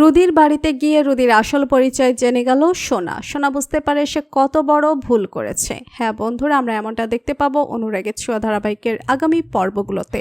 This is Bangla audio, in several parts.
রুদির বাড়িতে গিয়ে রুদির আসল পরিচয় জেনে গেল সোনা। সোনা বুঝতে পারে সে কত বড় ভুল করেছে। হ্যাঁ বন্ধুরা, আমরা এমনটা দেখতে পাবো অনুরাগের ছোঁয়া ধারাবাহিকের আগামী পর্বগুলোতে।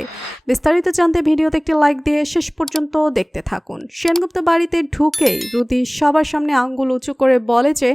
বিস্তারিত জানতে ভিডিওতে একটি লাইক দিয়ে শেষ পর্যন্ত দেখতে থাকুন। সেনগুপ্ত বাড়িতে ঢুকেই রুদি সবার সামনে আঙ্গুল উঁচু করে বলে যে,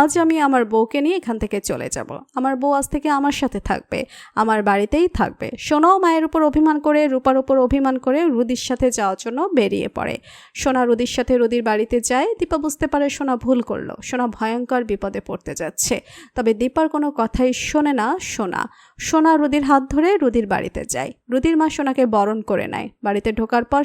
আজ আমি আমার বউকে নিয়ে এখান থেকে চলে যাব। আমার বউ আজ থেকে আমার সাথে থাকবে। আমার বাড়িতেই থাকবে। সোনাও মায়ের উপর অভিমান করে, রূপার উপর অভিমান করে রুদির সাথে যাওয়ার জন্য বেরিয়ে পড়ে। সোনা রুদির সাথে রুদির বাড়িতে যায়, দীপা বুঝতে পারে সোনা ভুল করল। সোনা ভয়ঙ্কর বিপদে পড়তে যাচ্ছে। তবে দীপার কোনো কথাই শোনে না সোনা। সোনা রুদির হাত ধরে রুদির বাড়িতে যায়। রুদির মা সোনাকে বরণ করে নেয়। বাড়িতে ঢোকার পর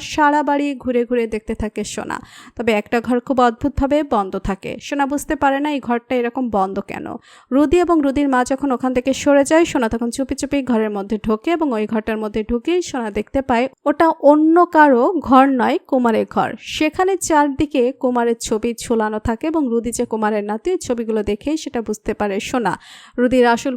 সারা বাড়ি ঘুরে ঘুরে দেখতে থাকে সোনা। তবে একটা ঘর খুব অদ্ভুতভাবে বন্ধ থাকে। সোনা বুঝতে পারে না এই ঘরটা এরকম বন্ধ কেন। রুদি এবং রুদির মা যখন ওখান থেকে সরে যায়, সোনা তখন চুপি চুপি ঘরের মধ্যে ঢোকে এবং ওই ঘরটার মধ্যে ঢুকেই সোনা দেখতে পায়, ওটা অন্য কারও ঘর নয়, কুমারের ঘর। সেখানে চারদিকে কুমারের ছবি ঝোলানো থাকে এবং রুদি যে কুমারের নাতি ছবিগুলো দেখেই সেটা বুঝতে পারে সোনা। রুদির আসল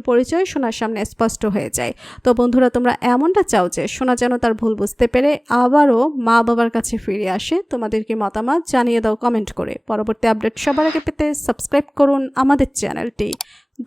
পরিচয় সোনার সামনে স্পষ্ট হয়ে যায়। তো বন্ধুরা, তোমরা এমনটা চাও যে সোনা যেন তার ভুল বুঝতে পেরে আবারও মা বাবার কাছে ফিরে আসে। তোমাদেরকে মতামত জানিয়ে দাও কমেন্ট করে। পরবর্তী আপডেট সবার আগে পেতে সাবস্ক্রাইব করুন আমাদের চ্যানেলটি।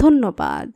ধন্যবাদ।